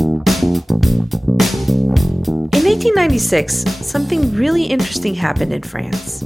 In 1896, something really interesting happened in France.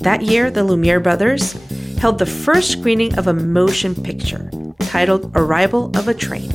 That year, the Lumiere brothers held the first screening of a motion picture titled Arrival of a Train.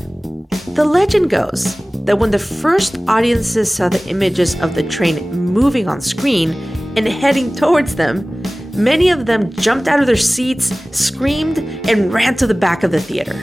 The legend goes that when the first audiences saw the images of the train moving on screen and heading towards them, many of them jumped out of their seats, screamed, and ran to the back of the theater.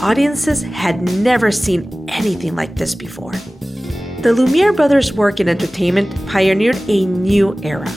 Audiences had never seen anything like this before. The Lumiere brothers' work in entertainment pioneered a new era.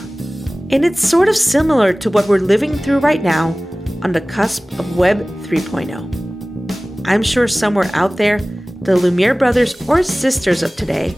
And it's sort of similar to what we're living through right now on the cusp of Web 3.0. I'm sure somewhere out there, the Lumiere brothers or sisters of today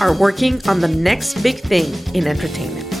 are working on the next big thing in entertainment.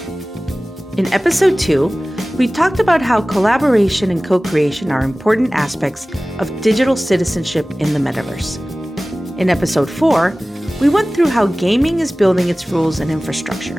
In episode 2, we talked about how collaboration and co creation are important aspects of digital citizenship in the metaverse. In episode 4, we went through how gaming is building its rules and infrastructure.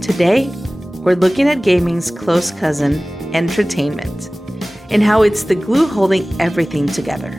Today, we're looking at gaming's close cousin, entertainment, and how it's the glue holding everything together.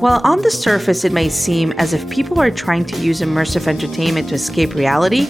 While on the surface it may seem as if people are trying to use immersive entertainment to escape reality,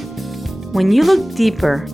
when you look deeper,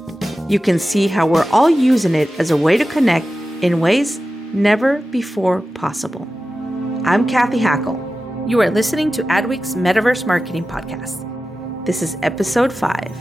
you can see how we're all using it as a way to connect in ways never before possible. I'm Cathy Hackl. You are listening to Adweek's Metaverse Marketing Podcast. This is episode 5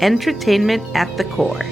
Entertainment at the Core.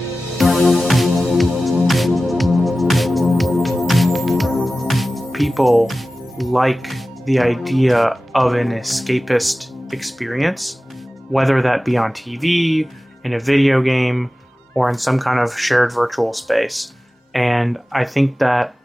People like the idea of an escapist experience, whether that be on TV, in a video game, or in some kind of shared virtual space. And I think that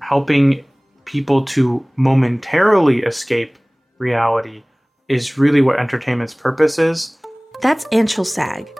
helping people to momentarily escape reality is really what entertainment's purpose is. That's Anshel Sag,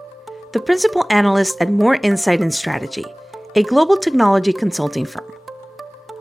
the principal analyst at Moor Insight and Strategy, a global technology consulting firm.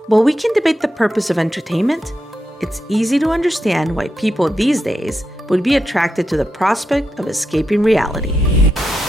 While we can debate the purpose of entertainment, it's easy to understand why people these days would be attracted to the prospect of escaping reality.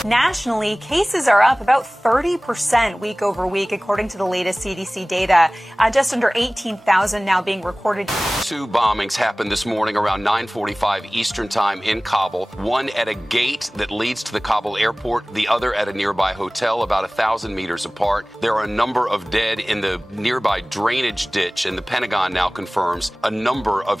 Nationally, cases are up about 30% week over week, according to the latest CDC data. Uh, just under 18,000 now being recorded. Two bombings happened this morning around 9:45 Eastern Time in Kabul. One at a gate that leads to the Kabul airport, the other at a nearby hotel, about a thousand meters apart. There are a number of dead in the nearby drainage ditch, and the Pentagon now confirms a number of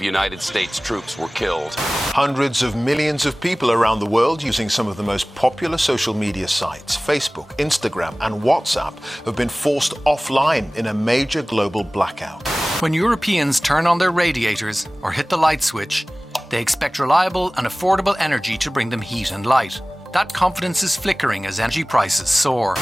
United States troops were killed. Hundreds of millions of people around the world using some of the most popular social media sites, Facebook, Instagram, and WhatsApp, have been forced offline in a major global blackout. When Europeans turn on their radiators or hit the light switch, they expect reliable and affordable energy to bring them heat and light. That confidence is flickering as energy prices soar.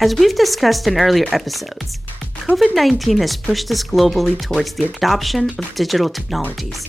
As we've discussed in earlier episodes, COVID 19 has pushed us globally towards the adoption of digital technologies,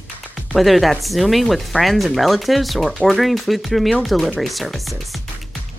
whether that's Zooming with friends and relatives or ordering food through meal delivery services.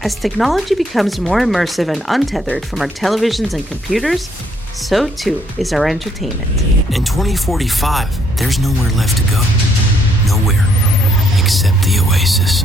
As technology becomes more immersive and untethered from our televisions and computers, so too is our entertainment. In 2045, there's nowhere left to go. Nowhere except the oasis.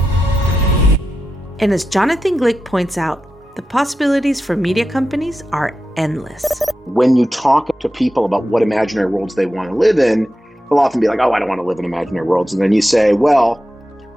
And as Jonathan Glick points out, the possibilities for media companies are endless. When you talk to people about what imaginary worlds they want to live in, they'll often be like, oh, I don't want to live in imaginary worlds. And then you say, well,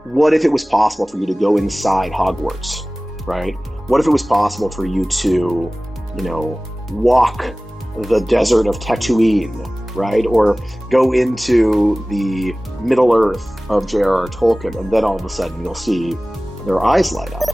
what if it was possible for you to go inside Hogwarts, right? What if it was possible for you to, you know, walk the desert of Tatooine right? Or go into the Middle Earth of J.R.R. Tolkien, and then all of a sudden you'll see their eyes light up.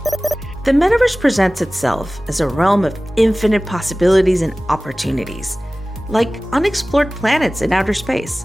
The metaverse presents itself as a realm of infinite possibilities and opportunities, like unexplored planets in outer space.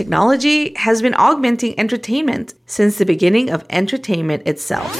Technology has been augmenting entertainment since the beginning of entertainment itself.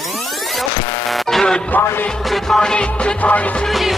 Good morning, good morning, good morning to you.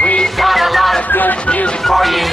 We've got a lot of good music for you.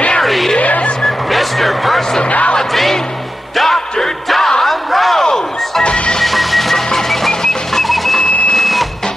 Here he is, Mr. Personality, Dr. Don Rose.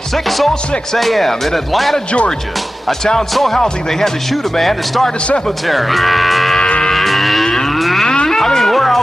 6.06 a.m. in Atlanta, Georgia. A town so healthy they had to shoot a man to start a cemetery.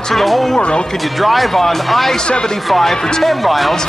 I mean, in the whole world can you drive on I 75 for 10 miles?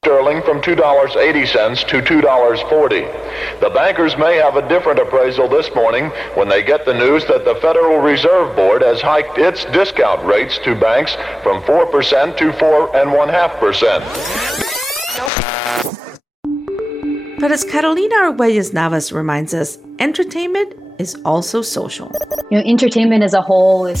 Sterling from $2.80 to $2.40. The bankers may have a different appraisal this morning when they get the news that the Federal Reserve Board has hiked its discount rates to banks from 4% to 4.5%. But as Carolina Arguelles Navas reminds us, entertainment is also social. You know, entertainment as a whole is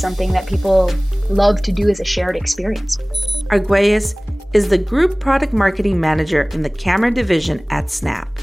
something that people love to do as a shared experience. Arguelles is the group product marketing manager in the camera division at Snap.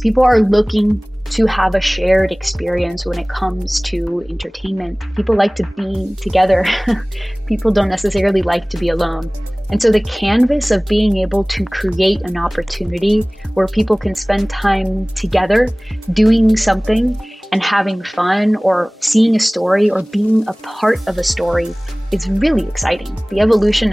People are looking to have a shared experience when it comes to entertainment. People like to be together. People don't necessarily like to be alone. And so the canvas of being able to create an opportunity where people can spend time together doing something and having fun or seeing a story or being a part of a story is really exciting. The evolution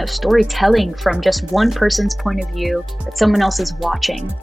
of storytelling from just one person's point of view that someone else is watching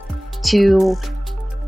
to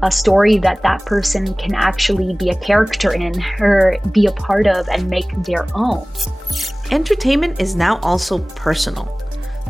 a story that that person can actually be a character in or be a part of and make their own. Entertainment is now also personal.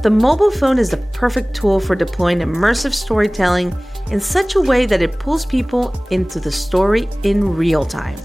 The mobile phone is the perfect tool for deploying immersive storytelling in such a way that it pulls people into the story in real time.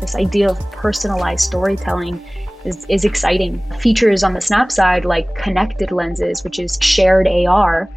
This idea of personalized storytelling is, is exciting. Features on the Snap side, like connected lenses, which is shared AR,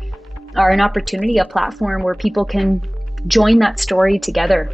are an opportunity, a platform where people can join that story together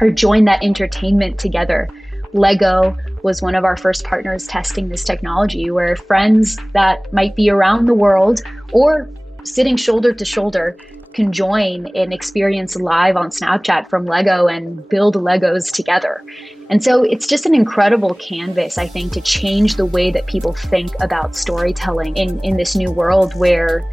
or join that entertainment together. Lego was one of our first partners testing this technology where friends that might be around the world or sitting shoulder to shoulder can join and experience live on Snapchat from Lego and build Legos together. And so it's just an incredible canvas, I think, to change the way that people think about storytelling in, in this new world where,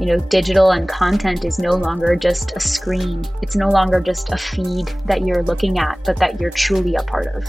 you know, digital and content is no longer just a screen. It's no longer just a feed that you're looking at, but that you're truly a part of.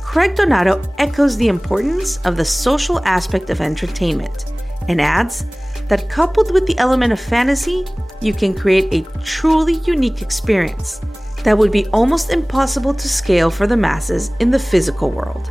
Craig Donato echoes the importance of the social aspect of entertainment and adds that coupled with the element of fantasy, you can create a truly unique experience that would be almost impossible to scale for the masses in the physical world.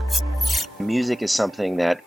Music is something that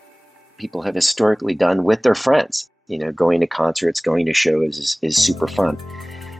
people have historically done with their friends. You know, going to concerts, going to shows is, is super fun.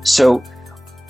So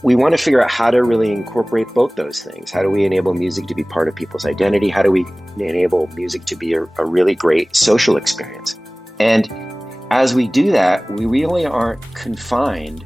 we want to figure out how to really incorporate both those things. How do we enable music to be part of people's identity? How do we enable music to be a, a really great social experience? And as we do that, we really aren't confined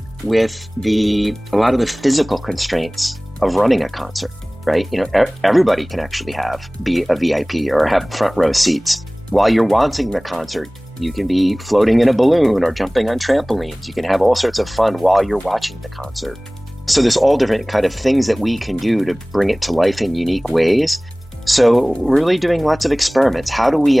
with the a lot of the physical constraints of running a concert, right? You know, everybody can actually have be a VIP or have front row seats. While you're watching the concert, you can be floating in a balloon or jumping on trampolines. You can have all sorts of fun while you're watching the concert. So there's all different kind of things that we can do to bring it to life in unique ways. So really doing lots of experiments. How do we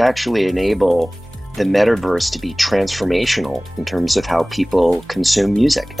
actually enable the metaverse to be transformational in terms of how people consume music?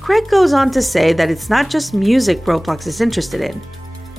Craig goes on to say that it's not just music Roblox is interested in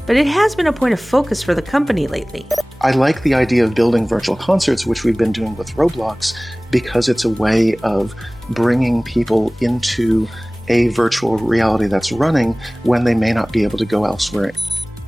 but it has been a point of focus for the company lately. I like the idea of building virtual concerts, which we've been doing with Roblox, because it's a way of bringing people into a virtual reality that's running when they may not be able to go elsewhere.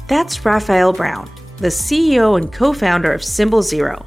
That's Raphael Brown, the CEO and co founder of Symbol Zero,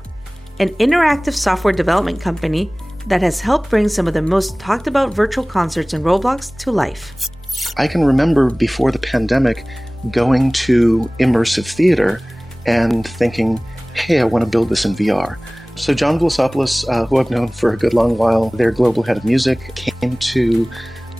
an interactive software development company that has helped bring some of the most talked about virtual concerts in Roblox to life. I can remember before the pandemic going to immersive theater and thinking, hey, I want to build this in VR. So, Jon Vlassopulos, uh, who I've known for a good long while, their global head of music, came to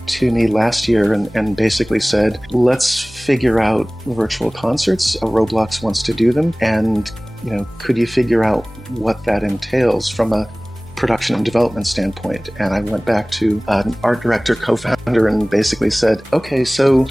to me last year and, and basically said, let's figure out virtual concerts. Roblox wants to do them. And, you know, could you figure out what that entails from a production and development standpoint? And I went back to an art director, co founder, and basically said, okay, so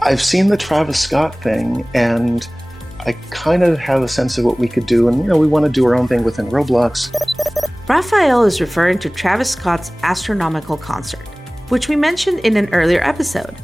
I've seen the Travis Scott thing and I kind of have a sense of what we could do, and you know, we want to do our own thing within Roblox. Raphael is referring to Travis Scott's astronomical concert which we mentioned in an earlier episode.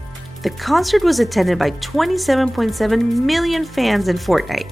The concert was attended by 27.7 million fans in Fortnite.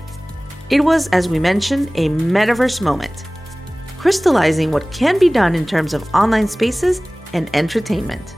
It was, as we mentioned, a metaverse moment, crystallizing what can be done in terms of online spaces and entertainment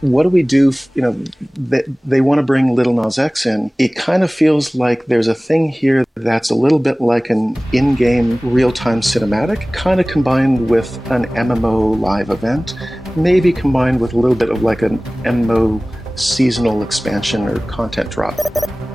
what do we do? You know, they, they want to bring Lil Nas X in. It kind of feels like there's a thing here that's a little bit like an in game real time cinematic, kind of combined with an MMO live event, maybe combined with a little bit of like an MMO seasonal expansion or content drop.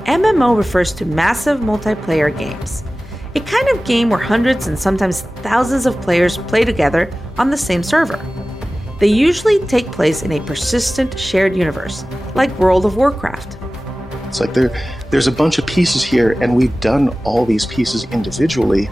MMO refers to massive multiplayer games. A kind of game where hundreds and sometimes thousands of players play together on the same server. They usually take place in a persistent shared universe, like World of Warcraft. It's like there, there's a bunch of pieces here, and we've done all these pieces individually.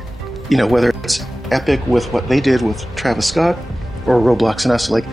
You know, whether it's Epic with what they did with Travis Scott or Roblox and us, like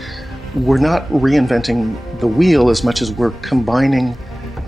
we're not reinventing the wheel as much as we're combining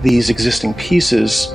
these existing pieces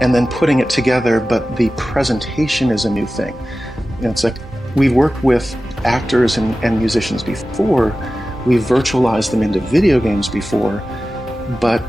and then putting it together, but the presentation is a new thing. You know, it's like we've worked with actors and, and musicians before. We've virtualized them into video games before, but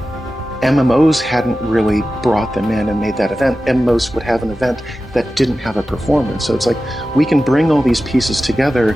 MMOs hadn't really brought them in and made that event. MMOs would have an event that didn't have a performance. So it's like we can bring all these pieces together.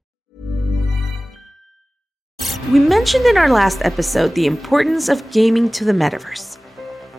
We mentioned in our last episode the importance of gaming to the metaverse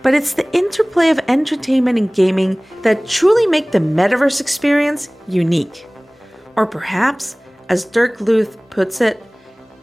but it's the interplay of entertainment and gaming that truly make the metaverse experience unique. Or perhaps, as Dirk Lueth puts it,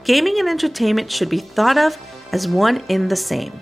gaming and entertainment should be thought of as one in the same.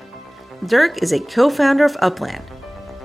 Dirk is a co founder of Upland,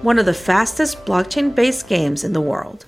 one of the fastest blockchain based games in the world.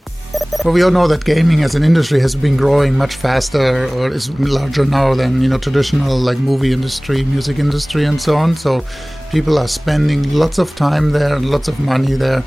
Well, we all know that gaming as an industry has been growing much faster or is larger now than you know traditional like movie industry, music industry, and so on. So people are spending lots of time there and lots of money there.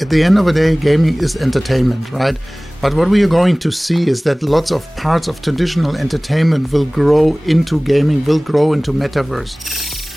At the end of the day, gaming is entertainment, right? But what we are going to see is that lots of parts of traditional entertainment will grow into gaming, will grow into metaverse.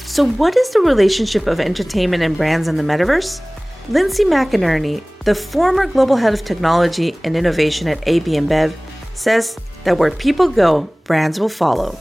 So, what is the relationship of entertainment and brands in the metaverse? Lindsay McInerney, the former global head of technology and innovation at AB InBev, says that where people go, brands will follow.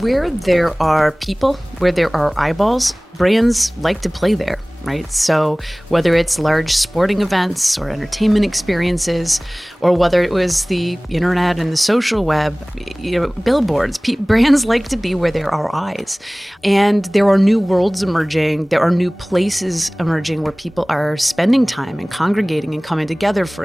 Where there are people, where there are eyeballs, brands like to play there right? So, whether it's large sporting events or entertainment experiences, or whether it was the internet and the social web, you know, billboards, pe- brands like to be where there are eyes. And there are new worlds emerging, there are new places emerging where people are spending time and congregating and coming together for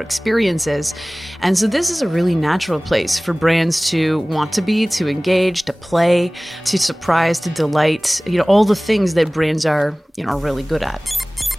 experiences. And so, this is a really natural place for brands to want to be, to engage, to play, to surprise, to delight, you know, all the things that brands are, you know, really good at.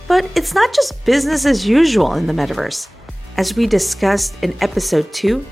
But it's not just business as usual in the metaverse. As we discussed in episode 2,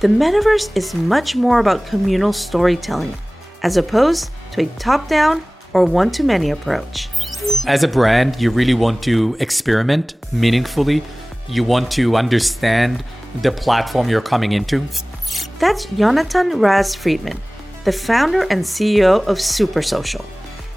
the metaverse is much more about communal storytelling, as opposed to a top down or one to many approach. As a brand, you really want to experiment meaningfully. You want to understand the platform you're coming into. That's Jonathan Raz Fridman, the founder and CEO of Super Social,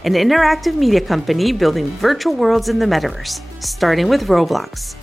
an interactive media company building virtual worlds in the metaverse, starting with Roblox.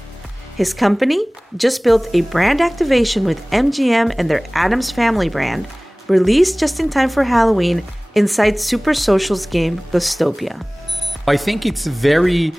His company just built a brand activation with MGM and their Addams Family brand, released just in time for Halloween inside Super Social's game Ghostopia. I think it's very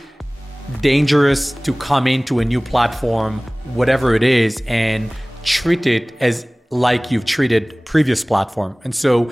dangerous to come into a new platform, whatever it is, and treat it as like you've treated previous platform. And so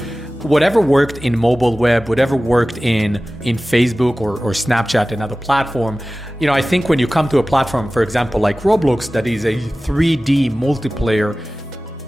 whatever worked in mobile web, whatever worked in in Facebook or, or Snapchat, another platform, you know, I think when you come to a platform, for example, like Roblox, that is a 3D multiplayer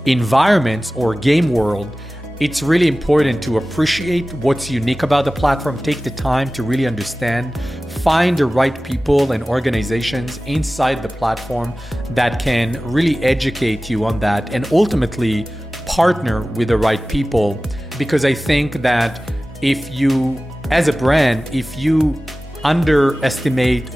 environment or game world, it's really important to appreciate what's unique about the platform, take the time to really understand, find the right people and organizations inside the platform that can really educate you on that and ultimately partner with the right people. Because I think that if you, as a brand, if you underestimate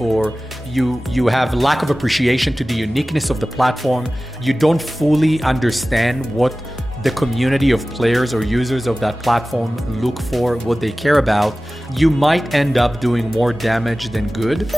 or you you have lack of appreciation to the uniqueness of the platform you don't fully understand what the community of players or users of that platform look for, what they care about, you might end up doing more damage than good.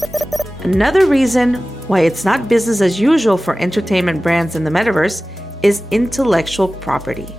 Another reason why it's not business as usual for entertainment brands in the metaverse is intellectual property.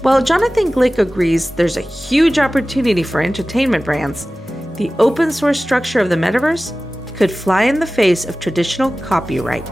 While Jonathan Glick agrees there's a huge opportunity for entertainment brands, the open source structure of the metaverse could fly in the face of traditional copyright.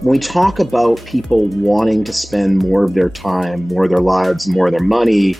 When we talk about people wanting to spend more of their time, more of their lives, more of their money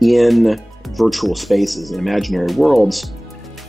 in virtual spaces and imaginary worlds,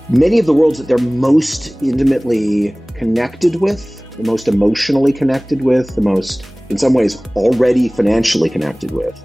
many of the worlds that they're most intimately connected with, the most emotionally connected with, the most, in some ways, already financially connected with,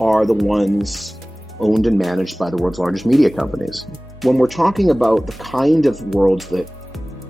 are the ones owned and managed by the world's largest media companies. When we're talking about the kind of worlds that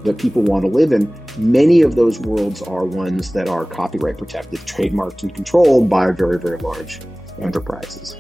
that people want to live in, many of those worlds are ones that are copyright protected, trademarked, and controlled by very, very large enterprises.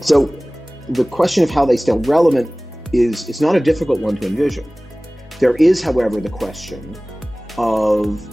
So the question of how they stay relevant is it's not a difficult one to envision. There is, however, the question of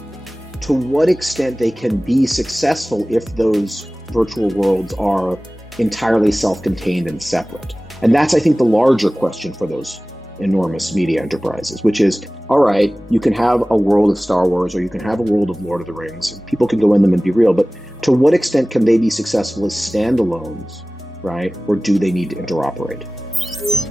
to what extent they can be successful if those virtual worlds are entirely self-contained and separate. And that's, I think, the larger question for those enormous media enterprises, which is all right, you can have a world of Star Wars or you can have a world of Lord of the Rings, and people can go in them and be real, but to what extent can they be successful as standalones, right? Or do they need to interoperate?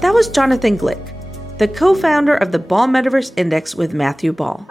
That was Jonathan Glick, the co founder of the Ball Metaverse Index with Matthew Ball.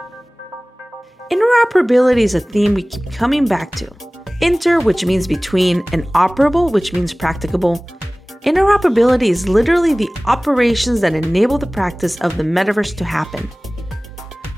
Interoperability is a theme we keep coming back to. Inter, which means between, and operable, which means practicable, Interoperability is literally the operations that enable the practice of the metaverse to happen.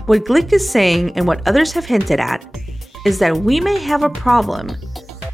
What Glick is saying, and what others have hinted at, is that we may have a problem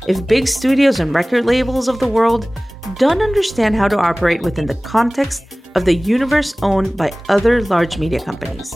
if big studios and record labels of the world don't understand how to operate within the context of the universe owned by other large media companies.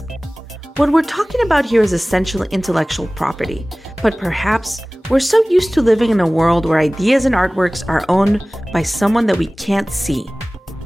What we're talking about here is essentially intellectual property, but perhaps we're so used to living in a world where ideas and artworks are owned by someone that we can't see.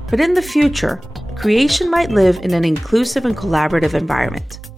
But in the future, creation might live in an inclusive and collaborative environment.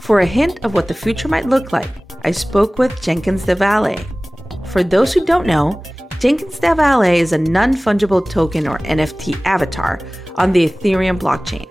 For a hint of what the future might look like, I spoke with Jenkins the Valet. For those who don't know, Jenkins the Valet is a non fungible token or NFT avatar on the Ethereum blockchain.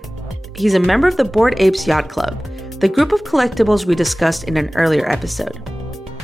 He's a member of the Bored Apes Yacht Club, the group of collectibles we discussed in an earlier episode.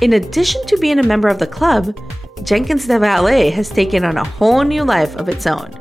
In addition to being a member of the club, Jenkins the Valet has taken on a whole new life of its own.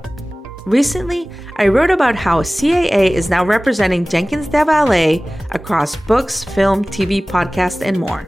Recently, I wrote about how CAA is now representing Jenkins the Valet across books, film, TV, podcast, and more.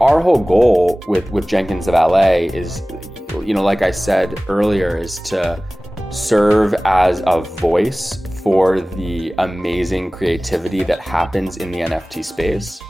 Our whole goal with, with Jenkins de Valle is, you know, like I said earlier, is to serve as a voice for the amazing creativity that happens in the NFT space.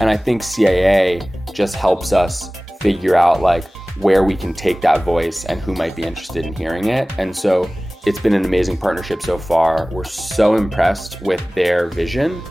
And I think CAA just helps us figure out like where we can take that voice and who might be interested in hearing it. And so it's been an amazing partnership so far. We're so impressed with their vision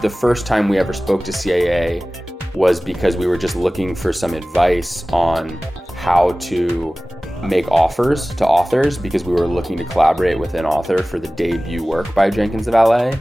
the first time we ever spoke to CAA was because we were just looking for some advice on how to make offers to authors because we were looking to collaborate with an author for the debut work by Jenkins the Valet.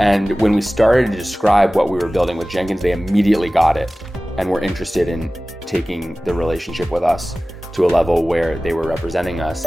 And when we started to describe what we were building with Jenkins, they immediately got it and were interested in taking the relationship with us to a level where they were representing us.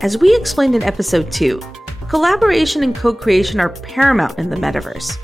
As we explained in episode 2, collaboration and co creation are paramount in the metaverse.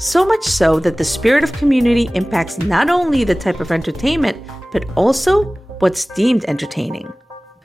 So much so that the spirit of community impacts not only the type of entertainment, but also what's deemed entertaining.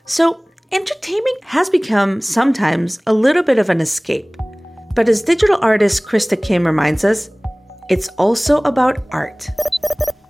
So, entertainment has become sometimes a little bit of an escape. But as digital artist Krista Kim reminds us, it's also about art.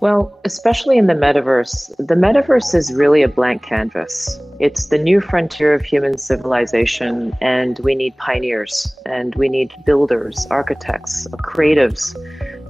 Well, especially in the metaverse, the metaverse is really a blank canvas. It's the new frontier of human civilization, and we need pioneers, and we need builders, architects, creatives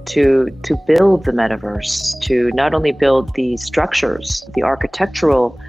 to to build the metaverse, to not only build the structures, the architectural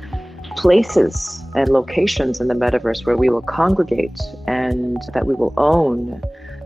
places and locations in the metaverse where we will congregate and that we will own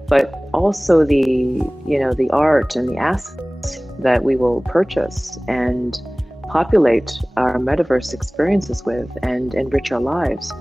but also the you know the art and the assets that we will purchase and populate our metaverse experiences with and enrich our lives.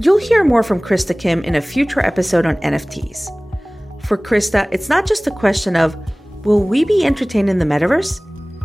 You'll hear more from Krista Kim in a future episode on NFTs. For Krista, it's not just a question of will we be entertained in the metaverse?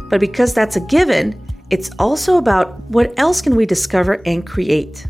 But because that's a given, it's also about what else can we discover and create.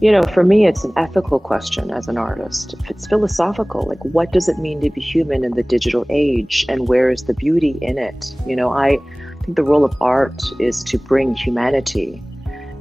You know, for me, it's an ethical question as an artist. It's philosophical. Like, what does it mean to be human in the digital age, and where is the beauty in it? You know, I think the role of art is to bring humanity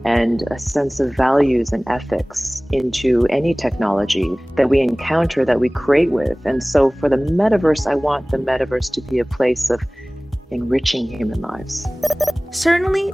and a sense of values and ethics into any technology that we encounter, that we create with. And so, for the metaverse, I want the metaverse to be a place of enriching human lives. Certainly,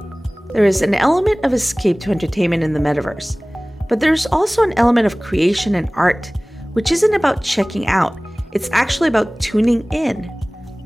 there is an element of escape to entertainment in the metaverse, but there's also an element of creation and art, which isn't about checking out, it's actually about tuning in.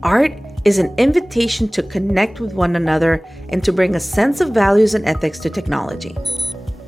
Art is an invitation to connect with one another and to bring a sense of values and ethics to technology.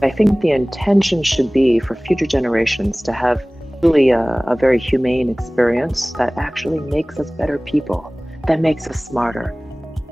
I think the intention should be for future generations to have really a, a very humane experience that actually makes us better people that makes us smarter,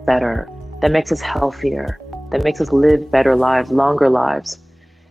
better, that makes us healthier, that makes us live better lives, longer lives.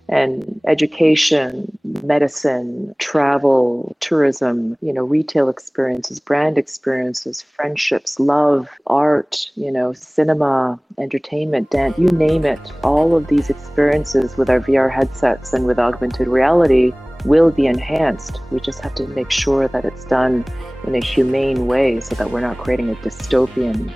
And education, medicine, travel, tourism, you know, retail experiences, brand experiences, friendships, love, art, you know, cinema, entertainment, dance, you name it. All of these experiences with our VR headsets and with augmented reality will be enhanced. We just have to make sure that it's done in a humane way so that we're not creating a dystopian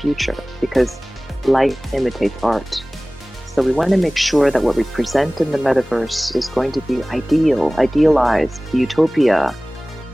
future because light imitates art. So we want to make sure that what we present in the metaverse is going to be ideal, idealized, utopia,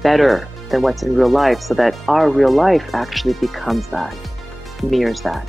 better than what's in real life so that our real life actually becomes that, mirrors that.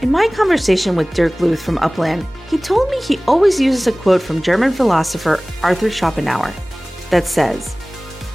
In my conversation with Dirk Lueth from Upland, he told me he always uses a quote from German philosopher Arthur Schopenhauer that says,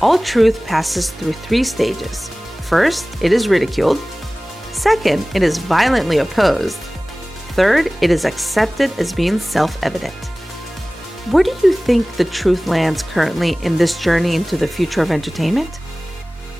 All truth passes through three stages. First, it is ridiculed. Second, it is violently opposed. Third, it is accepted as being self evident. Where do you think the truth lands currently in this journey into the future of entertainment?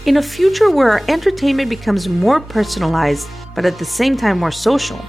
In a future where our entertainment becomes more personalized, but at the same time more social,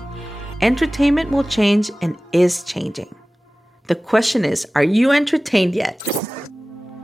entertainment will change and is changing. The question is are you entertained yet?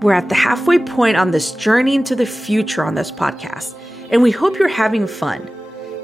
We're at the halfway point on this journey into the future on this podcast, and we hope you're having fun.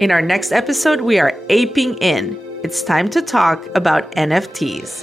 In our next episode, we are aping in. It's time to talk about NFTs.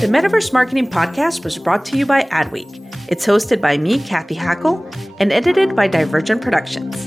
The Metaverse Marketing Podcast was brought to you by Adweek. It's hosted by me, Cathy Hackl, and edited by Divergent Productions.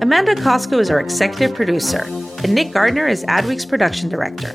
Amanda Costco is our executive producer, and Nick Gardner is Adweek's production director.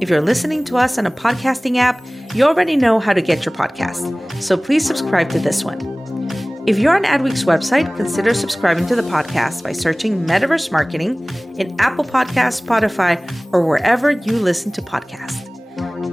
If you're listening to us on a podcasting app, you already know how to get your podcast, so please subscribe to this one. If you're on Adweek's website, consider subscribing to the podcast by searching Metaverse Marketing in Apple Podcasts, Spotify, or wherever you listen to podcasts.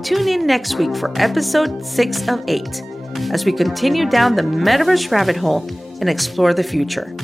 Tune in next week for episode 6 of 8 as we continue down the metaverse rabbit hole and explore the future.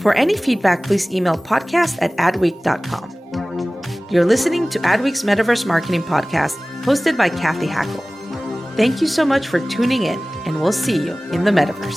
For any feedback, please email podcast at adweek.com. You're listening to Adweek's Metaverse Marketing Podcast, hosted by Cathy Hackl. Thank you so much for tuning in, and we'll see you in the metaverse.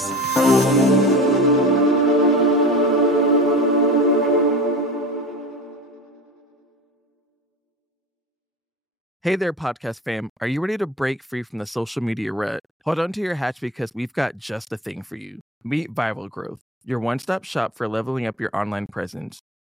Hey there, podcast fam. Are you ready to break free from the social media rut? Hold on to your hatch because we've got just the thing for you. Meet Viral Growth, your one stop shop for leveling up your online presence.